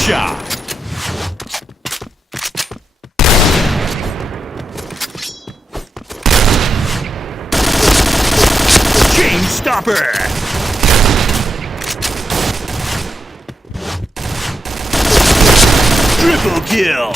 Headshot. Chain Stopper. Triple kill.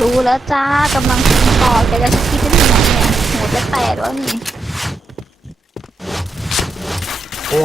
รู้แล้วจ้ากำลังกินต่อแกจะคิดไปถึงไหนเนี่ยหัวจะแตกแล้วนี่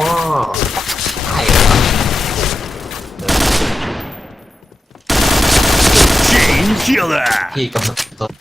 ว้าวใช่เหรอ Chain Killer. พี่กำลังตัว Headshot. Fire in the hole! ถ้าเล่นถึง ฉันสุด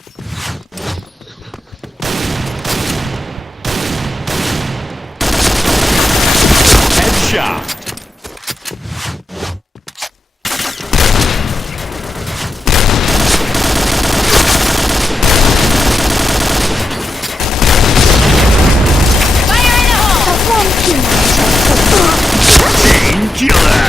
Chain Killer.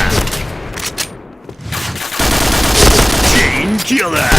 Chain Killer.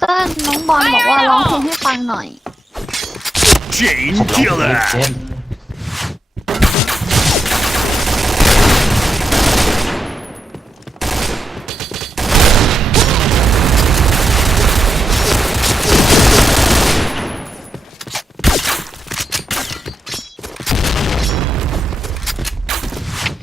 เติ้ลน้องบอลบอกว่าร้องเพลงให้ฟังหน่อย Chain ผมร้องเพลง Killer. เช่น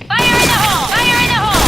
Fire in the hole! Fire in the hole!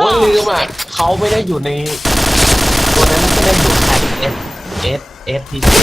เออ มอะเขาไม่ได้อยู่ใน ตัวนั้นไม่ได้อยู่แท็กเอสเอสเอสทีซี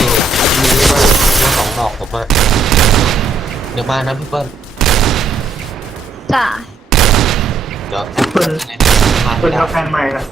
ลืมอะตัวสองดอกผมอะเดี๋ยวมานะพี่เปิ้ลจ้ะเดี๋ยวแอปเปิ้ลทานเป็ไม่นได้เทาแคนใหม่นะ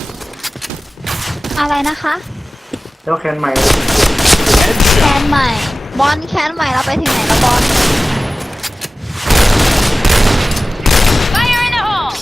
อะไรนะคะเท่าแคนใหม่นะแคนใหม่ บอลแคนใหม่เราไปถึงไหนแล้วบอล Fire in the hole!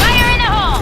Fire in the hole!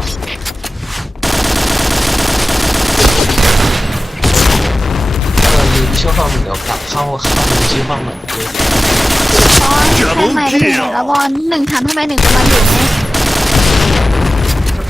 เอ บอลเดี๋ยวกลับเข้าเข้าดูชื่อห้องหน่อยเลยบอลแคนใหม่ไปถึงไหนแล้วบอลหนึ่งถามทำไมหนึ่งจะมาอยู่เนี่ย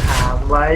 ถามไว้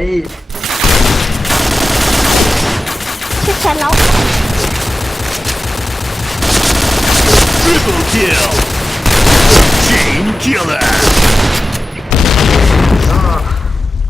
ชื่อแคนแล้ว Triple kill. Chain Killer. อ้อ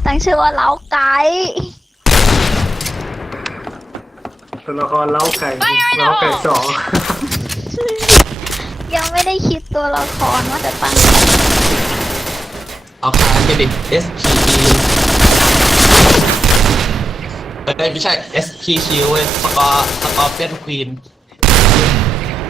ตั้งชื่อว่าเล้าไก่ ตัวละครเล้าไก่เล้าไก่สองยังไม่ได้คิดตัวละครว่าจะตั้งเอาคานไปดิ S P E เอ้ยไม่ใช่ S P Q เว้ยสกอร์สกอร์เป็นควีน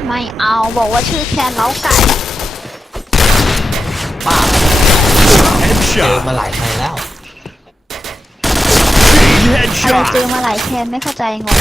ไม่เอาบอกว่าชื่อแคนเล้าไก่ป้าเจอ Headshot. มาหลายไทยแล้ว Chain อะไรเจอ Headshot. มาหลายแคนไม่เข้าใจงง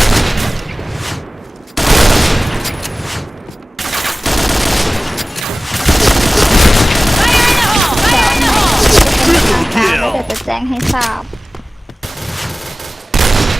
Fire in the hole! Fire in the hole! จะเป็นทางการแล้วเดี๋ยวจะแจ้งให้ทราบ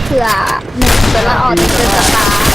เผื่อหนึ่งจะละออกจะเจอสตาร์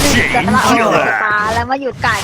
เพื่อนหนึ่งจะละออกสตาร์แล้วมาหยุดไก่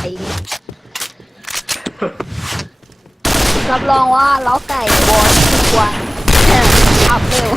รับรองว่าเล้าไก่วอนทุกวันอัพเร็ว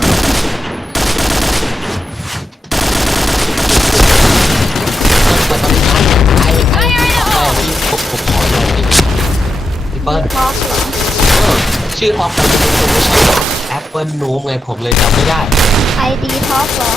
มันต้องการไอ้ไอ้ที่ผมผมขอหน่อยดิพี่ เปิ้ลท็อกเหรอเออชื่อท็อปผมไม่ใช่แอปเปิลนูมไงผมเลยจำไม่ได้ไอดีท็อกเหรอ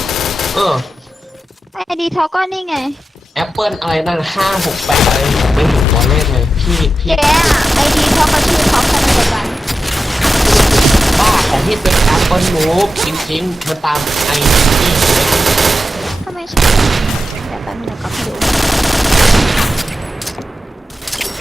เออไอดีท็อกก็นี่ไง แอปเปิลอะไรนั่นห้าหกแปดอะไรผมไม่เห็นตัวเลขเลยพี่พี่แกอะไอดีท็อกกับชื่อท็อกกันเดียวกันบ้าของพี่เป็นแอปเปิลนูมจริงๆมันตามไอพี่เลยทำไมใช่เดี๋ยวแป๊บนึงเดี๋ยวก็ไปดู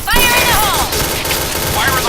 Fire in the hole! Fire in the hole.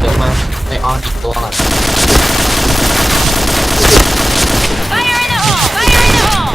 เดี๋ยวมาไปออนอีกตัวก่อน Fire in the hole! Fire in the hole!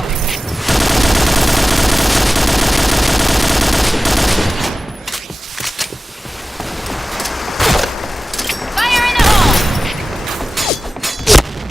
Fire in the hole!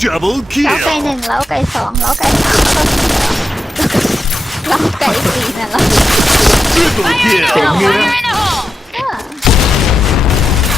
Double เล้าไก่ kill. หนึ่งเล้าไก่สองเล้าไก่สามแล้วก็สี่เหรอเล้าไก่สี่น่ะเหรอ Triple Fire in the kill. hole! Fire in the hole! เออ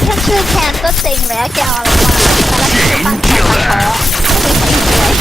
ถ้าชื่อแคนก็เติงแล้แกเอาอะไรมาแล้วก็ปังแขนมาท้อไม่ใช่เลย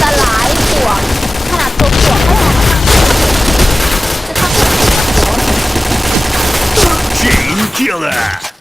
สลายปวกขนาดตัวปวกก็ยังจะทำให้ตัว Chain Killer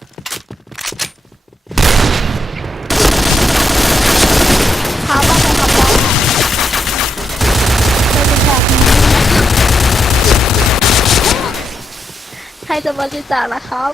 รจะบริจาคนะครับ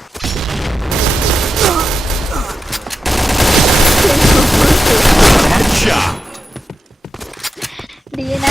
ดีนะ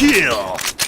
kill.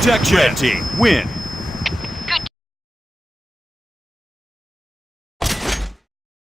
Protection. Red team, win.